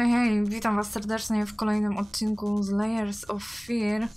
Hej, hej, witam was serdecznie w kolejnym odcinku z Layers of Fear.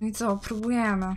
I co, próbujemy.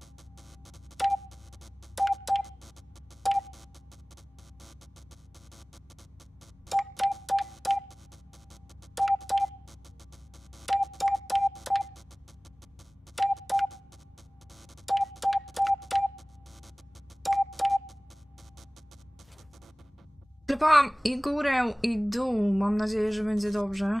Górę, i dół. Mam nadzieję, że będzie dobrze.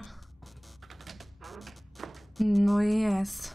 No jest.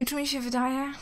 I czy mi się wydaje?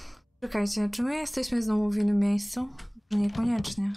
Czekajcie, czy my jesteśmy znowu w innym miejscu? Niekoniecznie.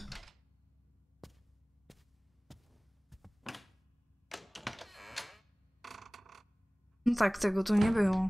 No tak, tego tu nie było.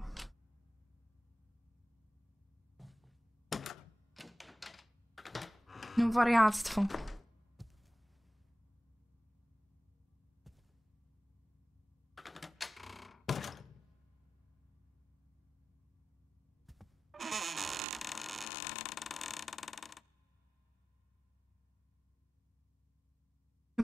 Wariactwo.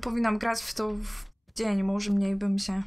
Powinnam grać w to w dzień, może mniej bym się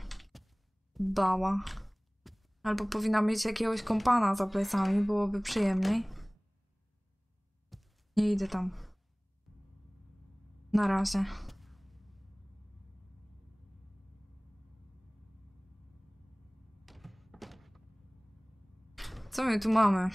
bała. Albo powinnam mieć jakiegoś kompana za plecami, byłoby przyjemniej. Nie idę tam. Na razie. Co my tu mamy?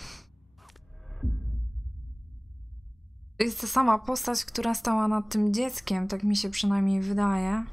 To jest ta sama postać, która stała nad tym dzieckiem, tak mi się przynajmniej wydaje.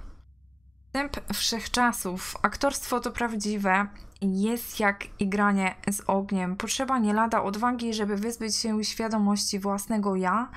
Wstęp wszechczasów. Aktorstwo to prawdziwe. Jest jak igranie z ogniem. Potrzeba nie lada odwagi, żeby wyzbyć się świadomości własnego ja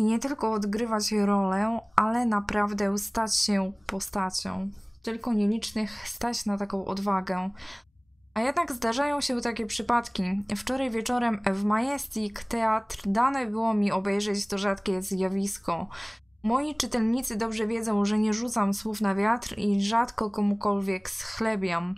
i nie tylko odgrywać rolę, ale naprawdę stać się postacią. Tylko nielicznych stać na taką odwagę. A jednak zdarzają się takie przypadki. Wczoraj wieczorem w Majestic Teatr dane było mi obejrzeć to rzadkie zjawisko. Moi czytelnicy dobrze wiedzą, że nie rzucam słów na wiatr i rzadko komukolwiek schlebiam.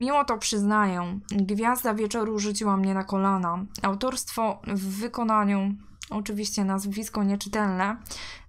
Mimo to przyznaję, gwiazda wieczoru rzuciła mnie na kolana. Autorstwo w wykonaniu oczywiście nazwisko nieczytelne,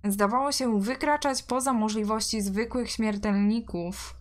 zdawało się wykraczać poza możliwości zwykłych śmiertelników.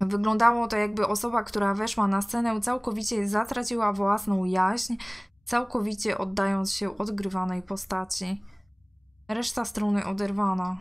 Wyglądało to jakby osoba, która weszła na scenę, całkowicie zatraciła własną jaźń, całkowicie oddając się odgrywanej postaci. Reszta strony oderwana.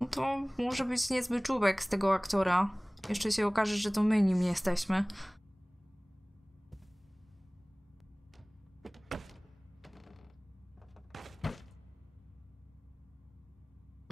No to może być niezły czubek z tego aktora. Jeszcze się okaże, że to my nim jesteśmy.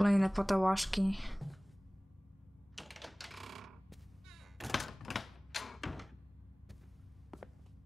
Kolejne patałaszki.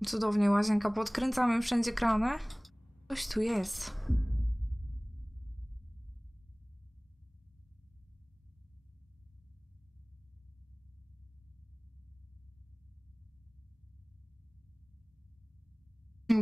Cudownie, łazienka. Podkręcamy wszędzie krany. Coś tu jest.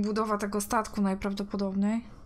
Budowa tego statku najprawdopodobniej.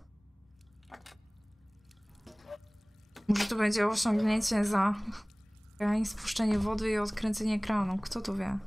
Może to będzie osiągnięcie za spuszczenie wody i odkręcenie kranu. Kto to wie?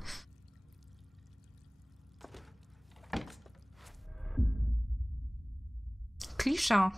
Klisza.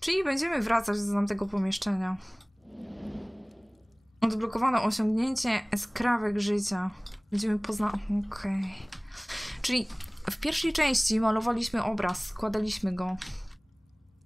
Czyli będziemy wracać do tamtego pomieszczenia. Odblokowano osiągnięcie skrawek życia. Będziemy poznać. Okej. Okay. Czyli w pierwszej części malowaliśmy obraz, składaliśmy go.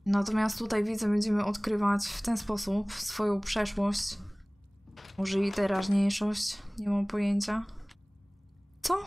Natomiast tutaj widzę, będziemy odkrywać w ten sposób swoją przeszłość. Może i teraźniejszość. Nie mam pojęcia. Co?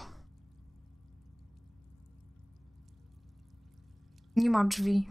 Nie ma drzwi.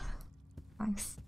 nice.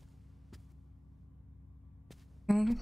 Okay.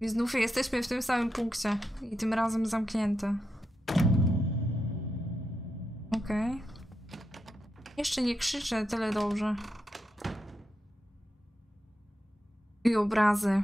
I znów jesteśmy w tym samym punkcie. I tym razem zamknięte. Okej. Okay. Jeszcze nie krzyczę, tyle dobrze i obrazy.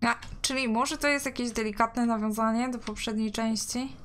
A, czyli może to jest jakieś delikatne nawiązanie do poprzedniej części?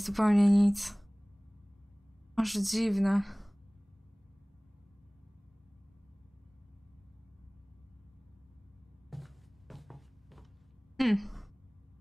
zupełnie nic. Aż dziwne. Hmm.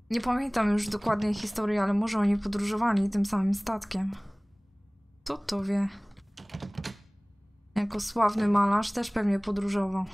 Nie pamiętam już dokładnej historii, ale może oni podróżowali tym samym statkiem. Kto to wie? Jako sławny malarz też pewnie podróżował.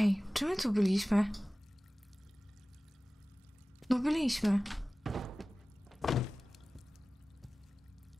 Ej, czy my tu byliśmy? No byliśmy.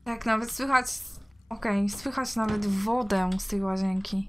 Tak, nawet słychać... Okej, słychać nawet wodę z tej łazienki.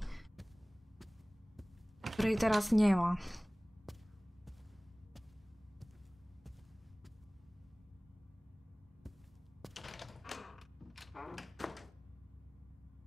Której teraz nie ma.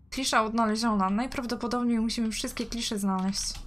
Klisza odnaleziona. Najprawdopodobniej musimy wszystkie klisze znaleźć.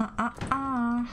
A, a, a.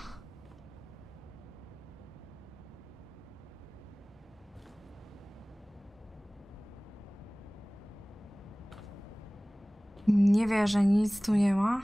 Nie wierzę, nic tu nie ma.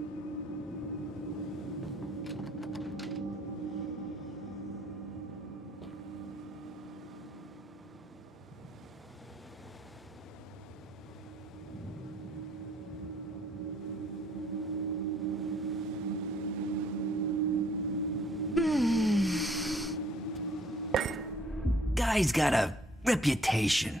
Guy's got a reputation.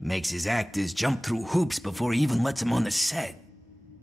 Makes his actors jump through hoops before he even lets them on the set.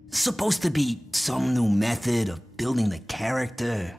Supposed to be some new method of building the character.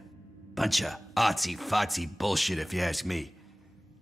Bunch of artsy-fartsy bullshit if you ask me.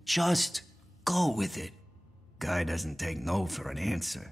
Just go with it. Guy doesn't take no for an answer.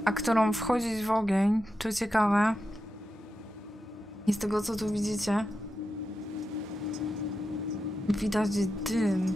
Każe aktorom wchodzić w ogień. To ciekawe. I z tego co tu widzicie, widać dym.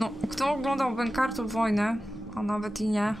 No, kto oglądał Benkartu Wojnę, a nawet i nie,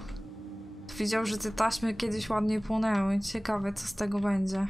to widział, że te taśmy kiedyś ładnie płonęły. Ciekawe, co z tego będzie.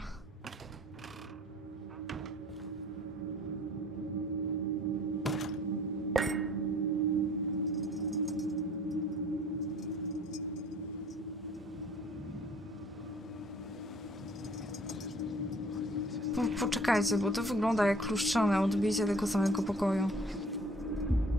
Poczekajcie, bo to wygląda jak lustrzane odbicie tego samego pokoju.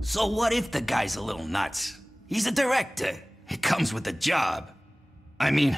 So what if the guy's a little nuts? He's a director. It comes with the job. I mean,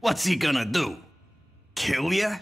what's he gonna do? Kill ya?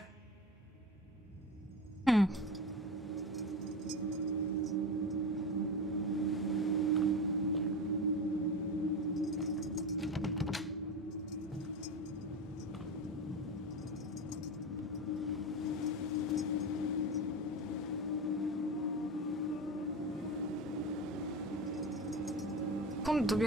Skąd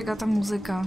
przebiega ta muzyka.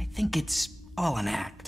I think it's all an act.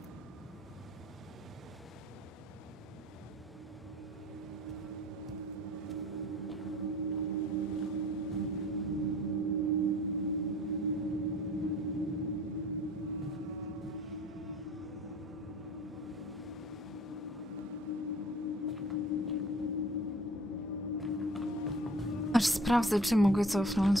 Sprawdzę, czy mogę cofnąć.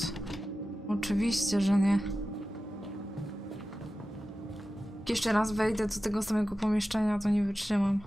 Oczywiście, że nie. Jak jeszcze raz wejdę do tego samego pomieszczenia, to nie wytrzymam.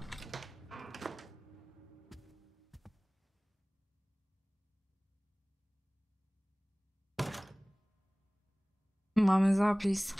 Mamy zapis.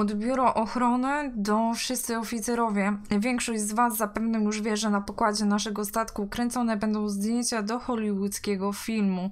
Od biura ochrony do wszyscy oficerowie. Większość z Was zapewne już wie, że na pokładzie naszego statku kręcone będą zdjęcia do hollywoodzkiego filmu.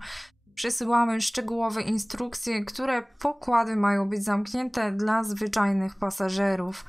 Przesyłamy szczegółowe instrukcje, które pokłady mają być zamknięte dla zwyczajnych pasażerów.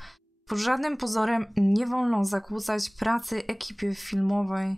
Pod żadnym pozorem nie wolno zakłócać pracy ekipy filmowej.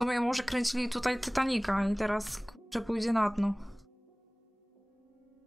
W może kręcili tutaj Titanica i teraz kurczę pójdzie na dno.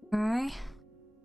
Okej. Okay.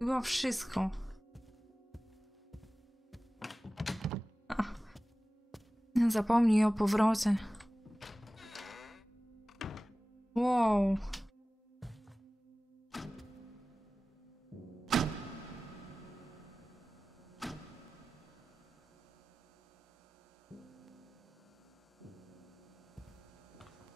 Chyba wszystko. Zapomnij o powrocie. Wow.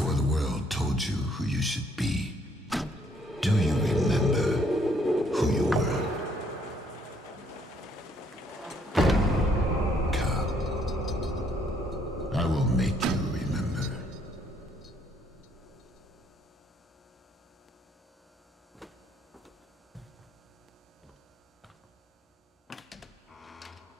Before the world told you who you should be,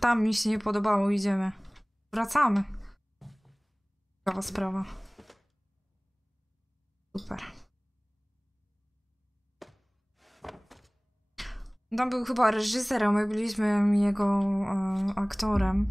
Tam mi się nie podobało, idziemy. Wracamy. Ciekawa sprawa. Super. Tam był chyba reżyser, a my byliśmy jego e, aktorem.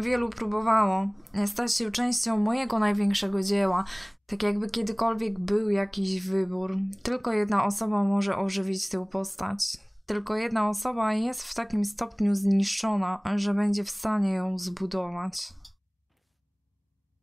Wielu próbowało stać się częścią mojego największego dzieła. Tak jakby kiedykolwiek był jakiś wybór. Tylko jedna osoba może ożywić tę postać. Tylko jedna osoba jest w takim stopniu zniszczona, że będzie w stanie ją zbudować.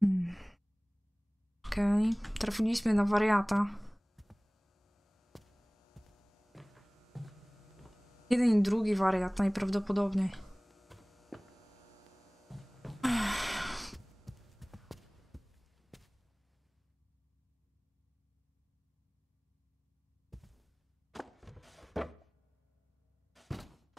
Hmm. Okej, okay. trafiliśmy na wariata. Jeden i drugi wariat najprawdopodobniej.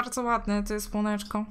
Bardzo ładne to jest słoneczko.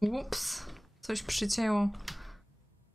Ups, coś przycięło.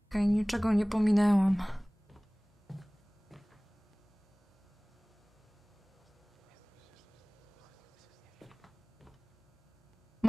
Okej, niczego nie pominęłam.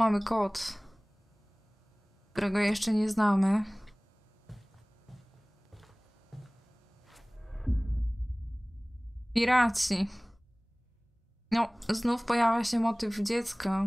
Mamy kod, którego jeszcze nie znamy. Piraci. No, znów pojawia się motyw dziecka.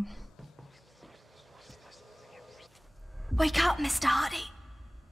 Wake up, Mr. Hardy.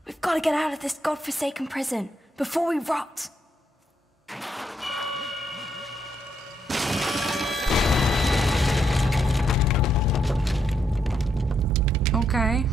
We've got to get out of this godforsaken prison before we rot. Okej.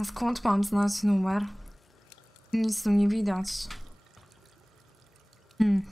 A skąd mam znać numer? Nic tu nie widać. Hmm.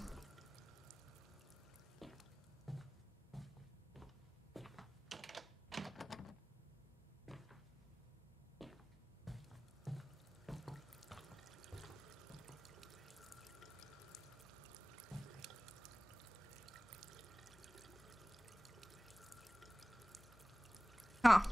A.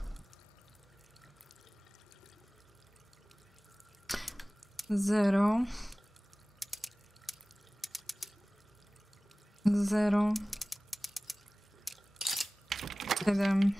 Zero. Zero. Siedem.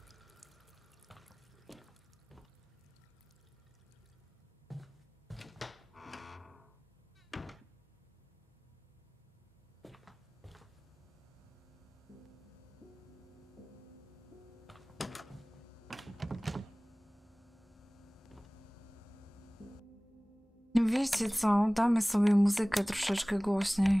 Wiecie co? Damy sobie muzykę troszeczkę głośniej.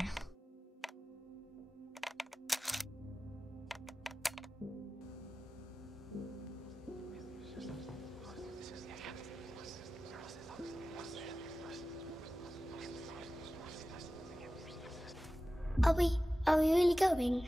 Are we are we really going?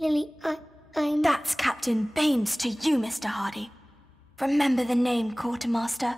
Lily, I I'm That's Captain Baines to you, Mr. Hardy. Remember the name, Quartermaster,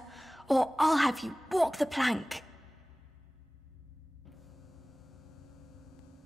or I'll have you walk the plank.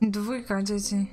Dwójka dzieci.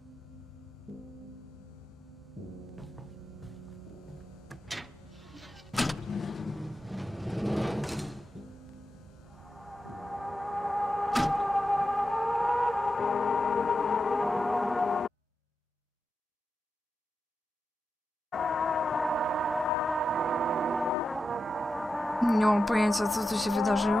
Pojęcia, co tu się wydarzyło.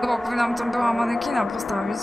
Chyba powinnam tam była manekina postawić.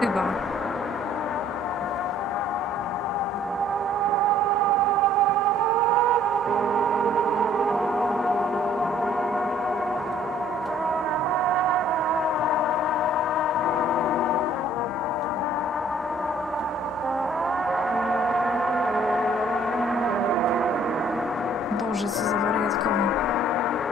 Chyba.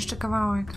Jeszcze kawałek.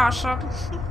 Przepraszam.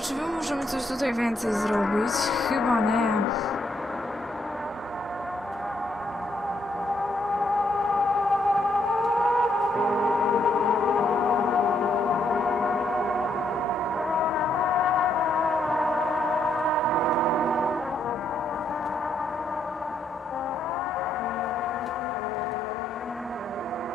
Czy my możemy coś tutaj więcej zrobić? Chyba nie.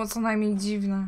Było co najmniej dziwne.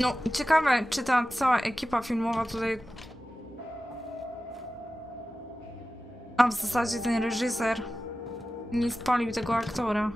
No, ciekawe, czy ta cała ekipa filmowa tutaj... A w zasadzie ten reżyser nie spalił tego aktora.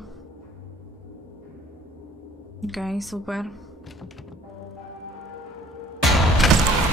Okej, super.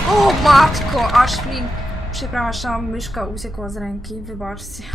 O matko, aż mi... Przepraszam, myszka uciekła z ręki, wybaczcie.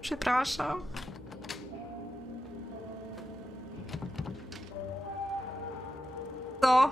Przepraszam. To.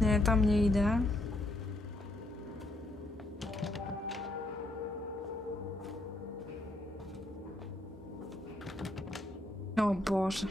Nie, tam nie idę. Boże.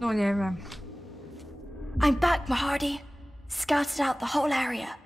No nie wiem. I'm back, Mahardy. Scouted out the whole area.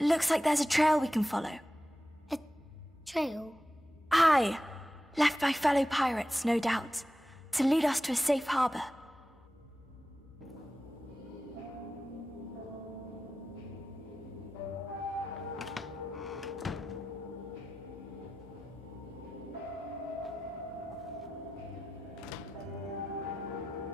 Looks like there's a trail we can follow. A trail? Aye, left by fellow pirates, no doubt, to lead us to a safe harbor.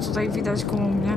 Tutaj widać koło mnie.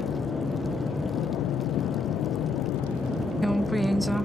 Nie mam pojęcia.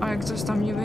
Ale ktoś tam niby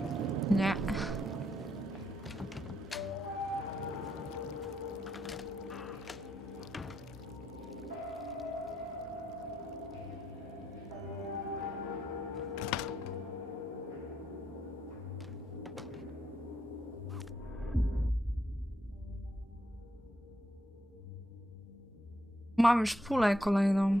Mam już pulę kolejną.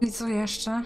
I co jeszcze?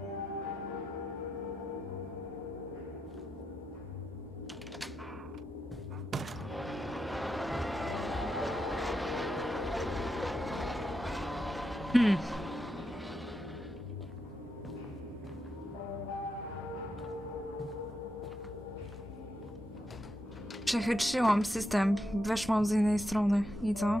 Przechytrzyłam system, weszłam z innej strony. I co?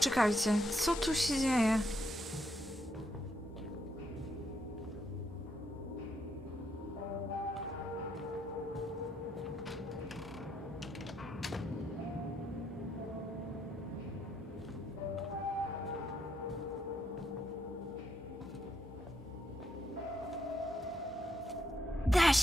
Czekajcie, co tu się dzieje?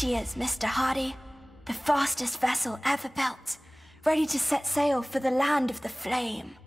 She is, Mr. Hardy. The fastest vessel ever built, ready to set sail for the land of the flame.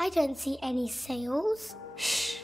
I don't see any sails. Shh.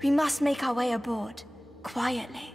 We must make our way aboard, quietly.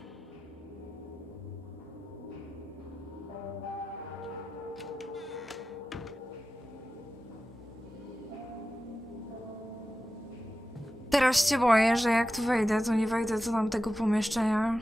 Teraz się boję, że jak tu wejdę, to nie wejdę do tamtego pomieszczenia,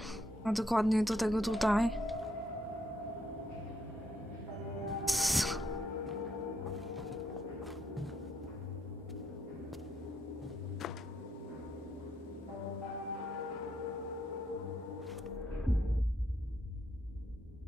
a dokładnie do tego tutaj.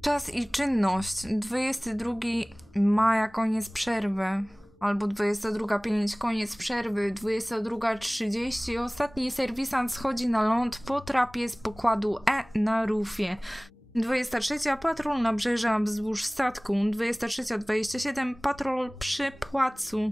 Czas i czynność. 22 maja, koniec przerwy. Albo 22.05, koniec przerwy. 22.30. Ostatni serwisant schodzi na ląd po trapie z pokładu E na rufie. 23. Patrol nabrzeża wzdłuż statku. 23.27. Patrol przy płacu.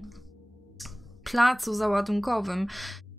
Placu załadunkowym.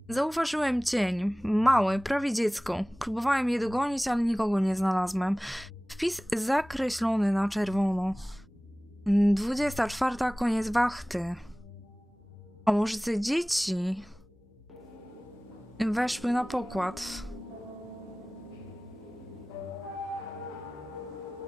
Zauważyłem cień. Mały, prawie dziecko. Próbowałem je dogonić, ale nikogo nie znalazłem. Wpis zakreślony na czerwono. 24. Koniec wachty. Może te dzieci weszły na pokład?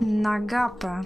Na gapę.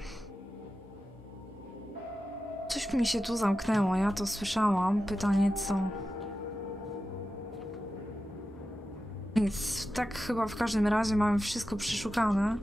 Coś mi się tu zamknęło, ja to słyszałam. Pytanie co? Nic, tak chyba w każdym razie mamy wszystko przeszukane.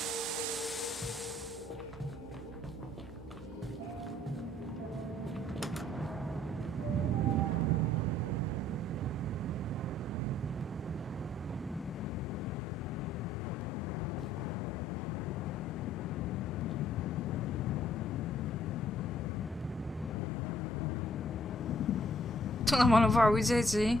Namalowały dzieci.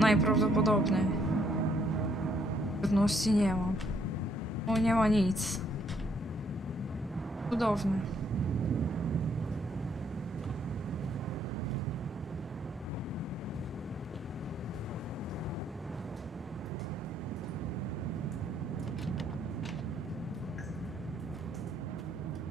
Najprawdopodobniej. Pewności nie mam. O, nie ma nic. Cudowne.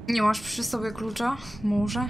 Nie masz przy sobie klucza? Może?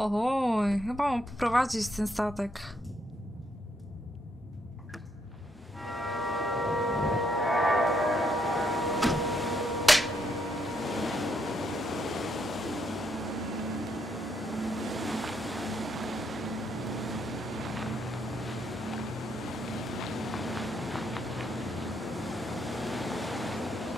Ohoj, chyba mam poprowadzić ten statek.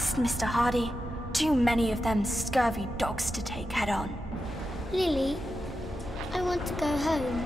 Avast, Mr. Hardy. Too many of them scurvy dogs to take head on. Lily, I want to go home.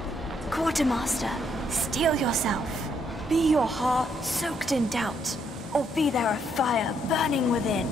Quartermaster, steel yourself. Be your heart soaked in doubt, or be there a fire burning within.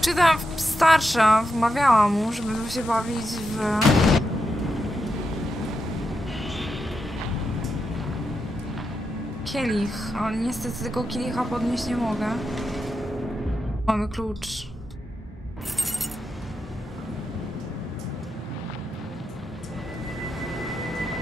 Czy ta starsza wmawiała mu, żeby tu się bawić w... Kielich, ale niestety tego kielicha podnieść nie mogę. Mamy klucz.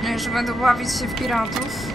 No że będę bawić się w piratów.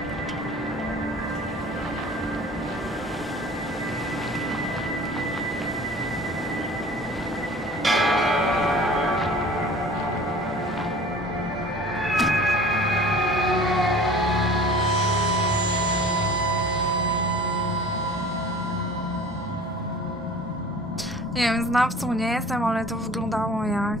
Nie wiem, znawcą nie jestem, ale to wyglądało jak...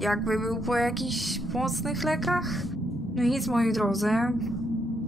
Jakby był po jakichś mocnych lekach. No i nic, moi drodzy.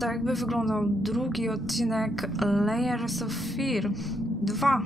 Tak jakby wyglądał drugi odcinek Layers of Fear 2.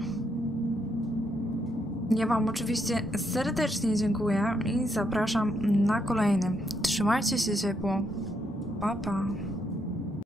Ja wam oczywiście serdecznie dziękuję i zapraszam na kolejny. Trzymajcie się ciepło. Pa, pa.